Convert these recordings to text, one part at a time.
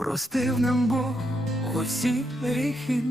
Простив нам Бог усі гріхи,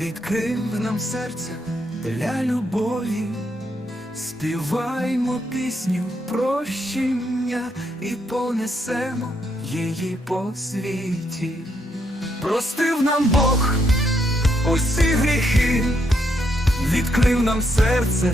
відкрив нам серце для любові, співаймо пісню прощення і понесемо її по світі. Простив нам Бог усі гріхи, відкрив нам серце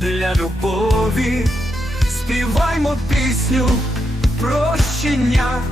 для любові, співаймо пісню прощення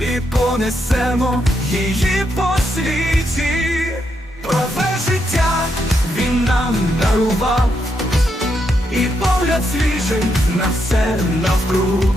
і понесемо її по світі. Нове життя він нам дарував, і погляд свіжий на все навкруг.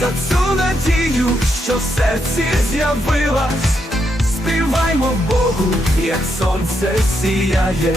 За цю надію, що в серці з'явилась, співаймо Богу, як сонце сіяє.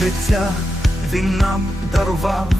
Життя він нам дарував,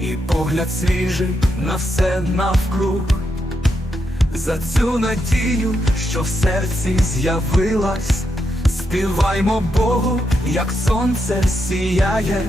і погляд свіжий на все навкруг. За цю надію, що в серці з'явилась, співаймо Богу, як сонце сіяє,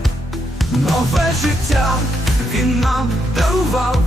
нове життя він нам дарував,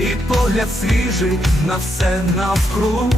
і погляд свіжий на все навкруг.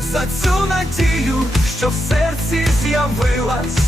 За цю надію, що в серці з'явилась,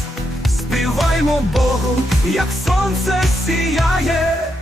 співаймо Богу, як сонце сіяє,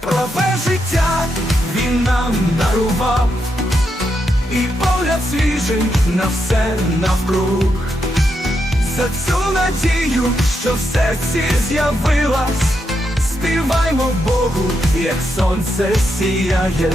праве життя він нам дарував, і погляд свіжий на все навкруг. За цю надію, що в серці з'явилась, співаймо Богу, як сонце сіяє.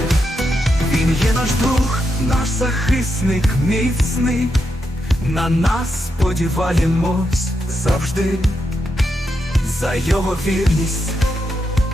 Він є наш друг, наш захисник міцний, на нас сподіваємось завжди, за його вірність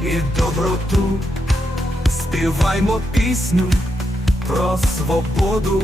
і доброту, співаймо пісню про свободу.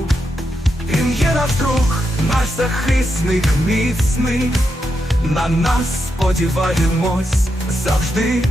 Він є наш друг, наш захисник міцний, на нас сподіваємось завжди,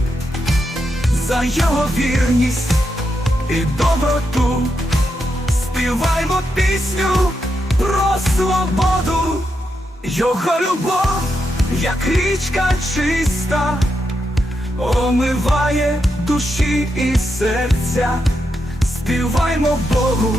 за його вірність і доброту, співаймо пісню про свободу, його любов, як річка чиста, омиває душі і серця, співаймо Богу,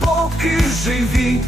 поки живі,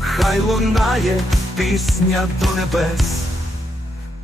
хай лунає пісня до небес.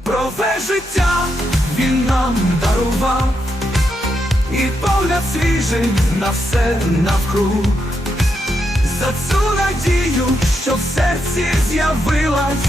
Прове життя він нам дарував і погляд свіжий на все навкруг. За цю надію, що в серці з'явилась,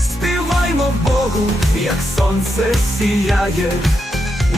співаймо Богу, як сонце сіяє,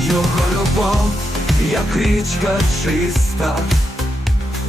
його любов, як річка чиста,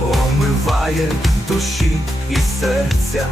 омиває душі і серця,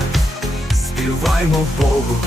співаймо Богу,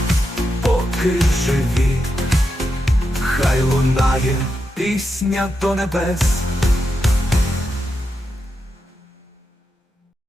поки живі. Хай лунає пісня до небес.